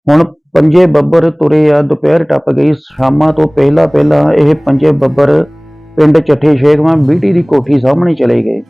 ਹੁਣ ਪੰਜੇ ਬੱਬਰ ਤੁਰੇ ਆ, ਦੁਪਹਿਰ ਟੱਪ ਗਈ, ਸ਼ਾਮਾਂ ਤੋਂ ਪਹਿਲਾਂ ਪਹਿਲਾਂ ਇਹ ਪੰਜੇ ਬੱਬਰ ਪਿੰਡ ਚੱਠੇ ਸ਼ੇਖਵਾਂ ਬੀਟੀ ਦੀ ਕੋਠੀ ਸਾਹਮਣੇ ਚਲੇ ਗਏ।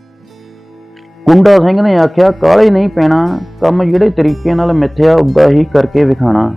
ਕੁੰਡਾ ਸਿੰਘ ਨੇ ਆਖਿਆ ਕਾਲੇ ਨਹੀਂ ਪੈਣਾ, ਕੰਮ ਜਿਹੜੇ ਤਰੀਕੇ ਨਾਲ ਮਿੱਥਿਆ ਉੱਦਾਂ ਹੀ ਕਰਕੇ ਵਿਖਾਣਾ।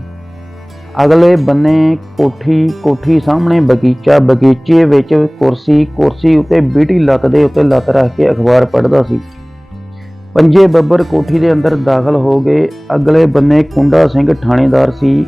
ਅਗਲੇ ਬੰਨੇ ਕੋਠੀ ਕੋਠੀ ਸਾਹਮਣੇ ਬਗੀਚਾ, ਬਗੀਚੇ ਵਿੱਚ ਕੁਰਸੀ ਕੁਰਸੀ ਉੱਤੇ ਬੀਟੀ ਲੱਤ ਦੇ ਉੱਤੇ ਲੱਤ ਰੱਖ ਕੇ ਅਖਬਾਰ ਪੜ੍ਹਦਾ ਸੀ। ਪੰਜੇ ਬੱਬਰ ਕੋਠੀ ਦੇ ਅੰਦਰ ਦਾਖਲ ਹੋ ਗਏ। ਅਗਲੇ ਬੰਨੇ ਕੁੰਡਾ ਸਿੰਘ ਥਾਣੇਦਾਰ ਸੀ।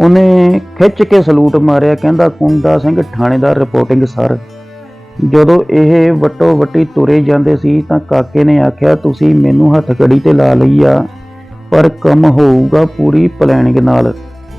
ਉਹਨੇ ਖਿੱਚ ਕੇ ਸਲੂਟ ਮਾਰਿਆ। ਕਹਿੰਦਾ, ਕੁੰਡਾ ਸਿੰਘ ਥਾਣੇਦਾਰ ਰਿਪੋਰਟਿੰਗ ਸਰ ਜਦੋਂ ਇਹ ਵਟੋ ਵਟੀ ਤੁਰੇ ਜਾਂਦੇ ਸੀ ਤਾਂ ਕਾਕੇ ਨੇ ਆਖਿਆ, ਤੁਸੀਂ ਮੈਨੂੰ ਹੱਥ ਕੜੀ ਤੇ ਲਾ ਲਈ ਆ, ਪਰ ਕੰਮ ਹੋਊਗਾ ਪੂਰੀ ਪਲੈਨਿੰਗ ਨਾਲ।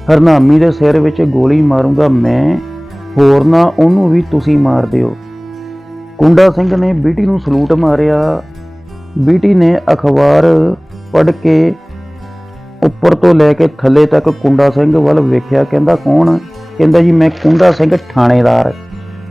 ਹਰਨਾਮੀ ਦੇ ਸਿਰ ਵਿੱਚ ਗੋਲੀ ਮਾਰੂੰਗਾ ਮੈਂ, ਹੋਰ ਨਾ ਉਹਨੂੰ ਵੀ ਤੁਸੀਂ ਮਾਰ ਦਿਓ। ਕੁੰਡਾ ਸਿੰਘ ਨੇ ਬੀਟੀ ਨੂੰ ਸਲੂਟ ਮਾਰਿਆ। ਬੀਟੀ ਨੇ ਅਖਬਾਰ ਪੜ੍ਹ ਕੇ ਉੱਪਰ ਤੋਂ ਲੈ ਕੇ ਥੱਲੇ ਤੱਕ ਕੁੰਡਾ ਸਿੰਘ ਵੱਲ ਵੇਖਿਆ। ਕਹਿੰਦਾ, ਕੌਣ? ਕਹਿੰਦਾ, ਜੀ, ਮੈਂ ਕੁੰਡਾ ਸਿੰਘ ਥਾਣੇਦਾਰ।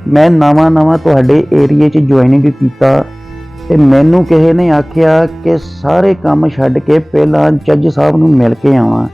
ਮੈਂ ਨਵਾਂ ਨਵਾਂ ਤੁਹਾਡੇ ਏਰੀਏ 'ਚ ਜੁਆਇਨਿੰਗ ਕੀਤਾ ਤੇ ਮੈਨੂੰ ਕਿਸੇ ਨੇ ਆਖਿਆ ਕਿ ਸਾਰੇ ਕੰਮ ਛੱਡ ਕੇ ਪਹਿਲਾਂ ਜੱਜ ਸਾਹਿਬ ਨੂੰ ਮਿਲ ਕੇ ਆਵਾਂ।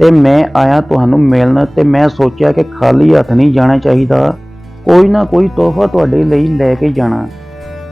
ਤੇ ਮੈਂ ਆਇਆ ਤੁਹਾਨੂੰ ਮਿਲਣ ਤੇ ਮੈਂ ਸੋਚਿਆ ਕਿ ਖਾਲੀ ਹੱਥ ਨਹੀਂ ਜਾਣਾ ਚਾਹੀਦਾ। ਕੋਈ ਨਾ ਕੋਈ ਤੋਹਫਾ ਤੁਹਾਡੇ ਲਈ ਲੈ ਕੇ ਜਾਣਾ।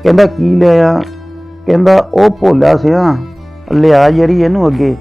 ਕਹਿੰਦਾ, ਕੀ ਲਿਆ ਕਹਿੰਦਾ, ਉਹ ਭੋਲਾ ਸਿਆ, ਲਿਆ ਜਿਹੜੀ ਇਹਨੂੰ ਅੱਗੇ।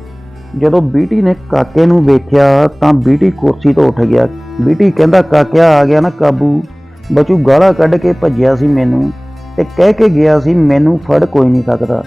ਜਦੋਂ ਬੀਟੀ ਨੇ ਕਾਕੇ ਨੂੰ ਵੇਖਿਆ ਤਾਂ ਬੀਟੀ ਕੁਰਸੀ ਤੋਂ ਉੱਠ ਗਿਆ। ਬੀਟੀ ਕਹਿੰਦਾ, ਕਾਕਿਆ, ਆ ਗਿਆ ਨਾ ਕਾਬੂ। ਬਚੂ ਗਾਲਾਂ ਕੱਢ ਕੇ ਭੱਜਿਆ ਸੀ ਮੈਨੂੰ ਤੇ ਕਹਿ ਕੇ ਗਿਆ ਸੀ, ਮੈਨੂੰ ਫੜ, ਕੋਈ ਨਹੀਂ ਸਕਦਾ।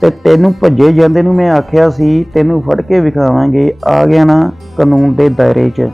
ਤੇ ਤੈਨੂੰ ਭੱਜੇ ਜਾਂਦੇ ਨੂੰ ਮੈਂ ਆਖਿਆ ਸੀ, ਤੈਨੂੰ ਫੜ ਕੇ ਵਿਖਾਵਾਂਗੇ। ਆ ਗਿਆ ਨਾ ਕਾਨੂੰਨ ਦੇ ਦਾਇਰੇ 'ਚ।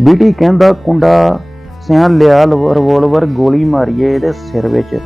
ਬੀਟੀ ਕਹਿੰਦਾ, ਕੁੰਡਾ ਸਿਆਂ ਲਿਆ ਰਿਵੋਲਵਰ ਗੋਲੀ ਮਾਰੀਏ ਇਹਦੇ ਸਿਰ ਵਿੱਚ।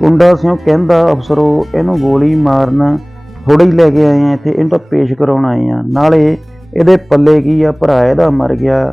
ਕੁੰਡਾ ਸਿਓ ਕਹਿੰਦਾ, ਅਫਸਰੋ, ਇਹਨੂੰ ਗੋਲੀ ਮਾਰਨ ਥੋੜਾ ਹੀ ਲੈ ਕੇ ਆਏ ਆ ਇੱਥੇ, ਇਹਨੂੰ ਤਾਂ ਪੇਸ਼ ਕਰਾਉਣ ਆਏ ਆ। ਨਾਲੇ ਇਹਦੇ ਪੱਲੇ ਕੀ ਆ? ਭਰਾ ਇਹਦਾ ਮਰ ਗਿਆ।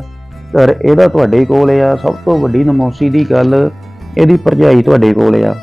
ਘਰ ਇਹਦਾ ਤੁਹਾਡੇ ਕੋਲ ਆ। ਸਭ ਤੋਂ ਵੱਡੀ ਨਮੋਸੀ ਦੀ ਗੱਲ, ਇਹਦੀ ਭਰਜਾਈ ਤੁਹਾਡੇ ਕੋਲ ਆ।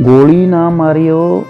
ਗੋਲੀ ਨਾ ਮਾਰਿਓ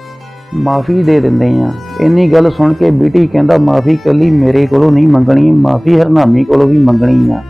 ਮਾਫੀ ਦੇ ਦਿੰਦੇ ਆ ਇੰਨੀ ਗੱਲ ਸੁਣ ਕੇ ਬੀਟੀ ਕਹਿੰਦਾ, ਮਾਫੀ ਕੱਲੀ ਮੇਰੇ ਕੋਲੋਂ ਨਹੀਂ ਮੰਗਣੀ, ਮਾਫੀ ਹਰਨਾਮੀ ਕੋਲੋਂ ਵੀ ਮੰਗਣੀ ਆ।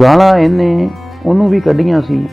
ਗਾਲਾਂ ਇਹਨੇ ਉਹਨੂੰ ਵੀ ਕੱਢੀਆਂ ਸੀ।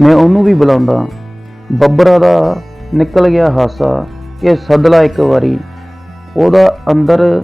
ਮੈਂ ਉਹਨੂੰ ਵੀ ਬੁਲਾਉਂਦਾ। ਬੱਬਰਾ ਦਾ ਨਿਕਲ ਗਿਆ ਹਾਸਾ ਕਿ ਸਦਲਾ ਇੱਕ ਵਾਰੀ। ਉਹਦਾ ਅੰਦਰ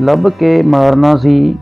ਲੱਭ ਕੇ ਮਾਰਨਾ ਸੀ।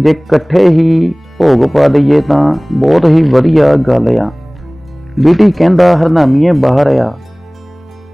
ਜੇ ਇਕੱਠੇ ਹੀ ਭੋਗ ਪਾ ਦਈਏ ਤਾਂ ਬਹੁਤ ਹੀ ਵਧੀਆ ਗੱਲ ਆ। ਬੀਟੀ ਕਹਿੰਦਾ, ਹਰਨਾਮੀਏ ਬਾਹਰ ਆ।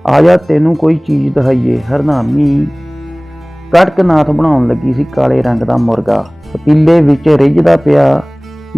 ਆ ਜਾ ਤੈਨੂੰ ਕੋਈ ਚੀਜ਼ ਦਿਖਾਈਏ। ਹਰਨਾਮੀ ਕੜਕਨਾਥ ਬਣਾਉਣ ਲੱਗੀ ਸੀ ਕਾਲੇ ਰੰਗ ਦਾ ਮੁਰਗਾ। ਪਤੀਲੇ ਵਿੱਚ ਰਿੱਝਦਾ ਪਿਆ।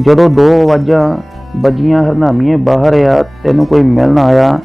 ਜਦੋਂ ਦੋ ਆਵਾਜ਼ਾਂ ਵੱਜੀਆਂ, ਹਰਨਾਮੀਏ ਬਾਹਰ ਆ, ਤੈਨੂੰ ਕੋਈ ਮਿਲਣ ਆਇਆ।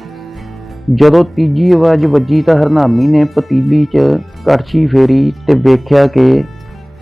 ਜਦੋਂ ਤੀਜੀ ਆਵਾਜ਼ ਵੱਜੀ ਤਾਂ ਹਰਨਾਮੀ ਨੇ ਪਤੀਲੀ 'ਚ ਕੜਛੀ ਫੇਰੀ ਤੇ ਵੇਖਿਆ ਕਿ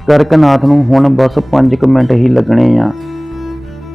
ਕਰਕਨਾਥ ਨੂੰ ਹੁਣ ਬਸ 5 ਮਿੰਟ ਹੀ ਲੱਗਣੇ ਆ।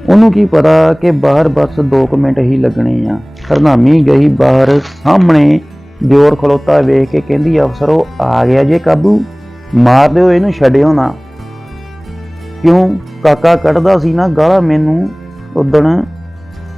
ਉਹਨੂੰ ਕੀ ਪਤਾ ਕਿ ਬਾਹਰ ਬਸ 2 ਮਿੰਟ ਹੀ ਲੱਗਣੇ ਆ। ਹਰਨਾਮੀ ਗਈ ਬਾਹਰ ਸਾਹਮਣੇ, ਦਿਓਰ ਖਲੋਤਾ ਵੇਖ ਕੇ ਕਹਿੰਦੀ, ਅਫਸਰ ਉਹ ਆ ਗਿਆ ਜੇ ਕਾਬੂ, ਮਾਰ ਦਿਓ ਇਹਨੂੰ, ਛੱਡਿਓ ਨਾ। ਕਿਉਂ? ਕਾਕਾ ਕੱਢਦਾ ਸੀ ਨਾ ਗਾਲਾਂ ਮੈਨੂੰ ਉਦਣ।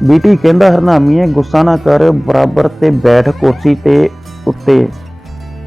ਬੀਟੀ, ਕਹਿੰਦਾ ਹਰਨਾਮੀਏ, ਗੁੱਸਾ ਨਾ ਕਰ, ਬਰਾਬਰ ਤੇ ਬੈਠ ਕੁਰਸੀ ਤੇ ਉੱਤੇ।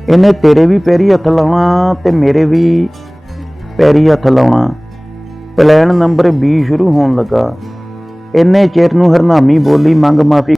ਇਹਨੇ ਤੇਰੇ ਵੀ ਪੈਰੀ ਹੱਥ ਲਾਉਣਾ ਤੇ ਮੇਰੇ ਵੀ ਪੈਰੀ ਹੱਥ ਲਾਉਣਾ। ਪਲਾਨ ਨੰਬਰ 20 ਸ਼ੁਰੂ ਹੋਣ ਲੱਗਾ। ਇੰਨੇ ਚਿਰ ਨੂੰ ਹਰਨਾਮੀ ਬੋਲੀ, ਮੰਗ ਮਾਫੀ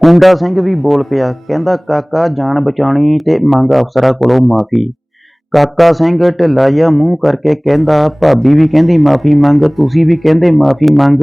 ਕੁੰਡਾ ਸਿੰਘ ਵੀ ਬੋਲ ਪਿਆ, ਕਹਿੰਦਾ, ਕਾਕਾ, ਜਾਨ ਬਚਾਉਣੀ ਤੇ ਮੰਗ ਅਫਸਰਾਂ ਕੋਲੋਂ ਮਾਫੀ। ਕਾਕਾ ਸਿੰਘ ਢਿੱਲਾ ਜਿਹਾ ਮੂੰਹ ਕਰਕੇ ਕਹਿੰਦਾ, ਭਾਬੀ ਵੀ ਕਹਿੰਦੀ ਮਾਫੀ ਮੰਗ, ਤੁਸੀਂ ਵੀ ਕਹਿੰਦੇ ਮਾਫੀ ਮੰਗ।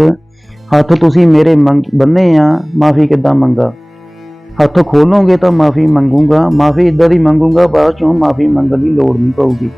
ਹੱਥ ਤੁਸੀਂ ਮੇਰੇ ਮੰਗ, ਬੰਨੇ ਆ, ਮਾਫੀ ਕਿੱਦਾਂ ਮੰਗਾ? ਹੱਥ ਖੋਲੋਗੇ ਤਾਂ ਮਾਫੀ ਮੰਗੂਗਾ, ਮਾਫੀ ਇਦਾਂ ਦੀ ਮੰਗੂਗਾ, ਬਾਅਦ ਚੋਂ ਮਾਫੀ ਮੰਗਣ ਦੀ ਲੋੜ ਨਹੀਂ ਪਊਗੀ।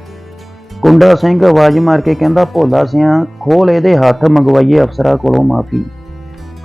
ਕੁੰਡਾ ਸਿੰਘ ਆਵਾਜ਼ ਮਾਰ ਕੇ ਕਹਿੰਦਾ, ਭੋਲਾ ਸਿਆ, ਖੋਲ ਇਹਦੇ ਹੱਥ, ਮੰਗਵਾਈਏ ਅਫਸਰਾਂ ਕੋਲੋਂ ਮਾਫੀ।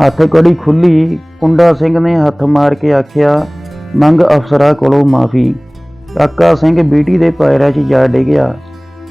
ਹੱਥ ਕੜੀ ਖੁੱਲੀ, ਕੁੰਡਾ ਸਿੰਘ ਨੇ ਹੱਥ ਮਾਰ ਕੇ ਆਖਿਆ, ਮੰਗ ਅਫਸਰਾਂ ਕੋਲੋਂ ਮਾਫੀ। ਕਾਕਾ ਸਿੰਘ ਬੀਟੀ ਦੇ ਪੈਰਾਂ 'ਚ ਜਾ ਡਿੱਗਿਆ।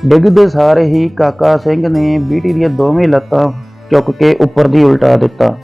ਡਿੱਗਦੇ ਸਾਰੇ ਹੀ ਕਾਕਾ ਸਿੰਘ ਨੇ ਬੀਟੀ ਦੀਆਂ ਦੋਵੇਂ ਲੱਤਾਂ ਚੁੱਕ ਕੇ ਉੱਪਰ ਦੀ ਉਲਟਾ ਦਿੱਤਾ।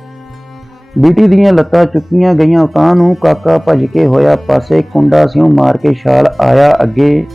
ਬੀਟੀ ਦੀਆਂ ਲੱਤਾਂ ਚੁੱਕੀਆਂ ਗਈਆਂ ਤਾਂ ਨੂੰ ਕਾਕਾ ਭੱਜ ਕੇ ਹੋਇਆ ਪਾਸੇ, ਕੁੰਡਾ ਸਿਉ ਮਾਰ ਕੇ ਛਾਲ ਆਇਆ ਅੱਗੇ।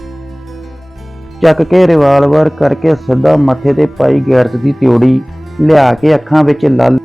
ਚੱਕ ਕੇ ਰਿਵਾਲਵਰ ਕਰਕੇ ਸਿੱਧਾ ਮੱਥੇ ਤੇ ਪਾਈ ਗੈਰਸ ਦੀ ਤਿਉੜੀ, ਲਿਆ ਕੇ ਅੱਖਾਂ ਵਿੱਚ ਲਾਲ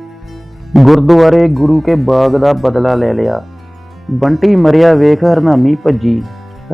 ਗੁਰਦੁਆਰੇ ਗੁਰੂ ਕੇ ਬਾਗ ਦਾ ਬਦਲਾ ਲੈ ਲਿਆ। ਬੰਟੀ ਮਰਿਆ ਵੇਖ ਹਰਨਾਮੀ ਭੱਜੀ।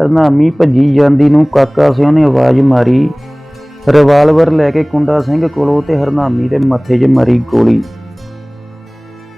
ਹਰਨਾਮੀ ਭੱਜੀ ਜਾਂਦੀ ਨੂੰ ਕਾਕਾ ਸਿਉ ਨੇ ਆਵਾਜ਼ ਮਾਰੀ। ਰਿਵਾਲਵਰ ਲੈ ਕੇ ਕੁੰਡਾ ਸਿੰਘ ਕੋਲੋਂ ਤੇ ਹਰਨਾਮੀ ਦੇ ਮੱਥੇ 'ਚ ਮਾਰੀ ਗੋਲੀ।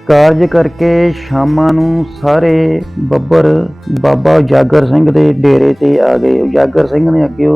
ਕਾਰਜ ਕਰਕੇ ਸ਼ਾਮਾਂ ਨੂੰ ਸਾਰੇ ਬੱਬਰ ਬਾਬਾ ਉਜਾਗਰ ਸਿੰਘ ਦੇ ਡੇਰੇ ਤੇ ਆ ਗਏ। ਉਜਾਗਰ ਸਿੰਘ ਨੇ ਅੱਗੇ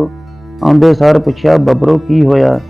ਆਉਂਦੇ ਸਾਰ ਪੁੱਛਿਆ, ਬੱਬਰੋ, ਕੀ ਹੋਇਆ?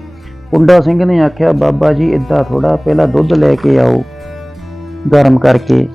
ਕੁੰਡਾ ਸਿੰਘ ਨੇ ਆਖਿਆ, ਬਾਬਾ ਜੀ ਇੱਦਾਂ ਥੋੜਾ ਪਹਿਲਾਂ ਦੁੱਧ ਲੈ ਕੇ ਆਓ। ਗਰਮ ਕਰਕੇ,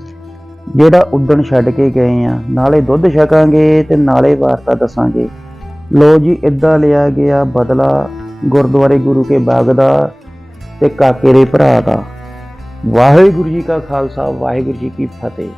ਜਿਹੜਾ ਉਦਣ ਛੱਡ ਕੇ ਗਏ ਆ, ਨਾਲੇ ਦੁੱਧ ਛਕਾਂਗੇ ਤੇ ਨਾਲੇ ਵਾਰਤਾ ਦੱਸਾਂਗੇ। ਲੋ ਜੀ ਇੱਦਾਂ ਲਿਆ ਗਿਆ ਬਦਲਾ ਗੁਰਦੁਆਰੇ ਗੁਰੂ ਕੇ ਬਾਗ ਦਾ ਤੇ ਕਾਕੇ ਦੇ ਭਰਾ ਦਾ। ਵਾਹਿਗੁਰੂ ਜੀ ਕਾ ਖਾਲਸਾ, ਵਾਹਿਗੁਰੂ ਜੀ ਕੀ ਫਤਿਹ।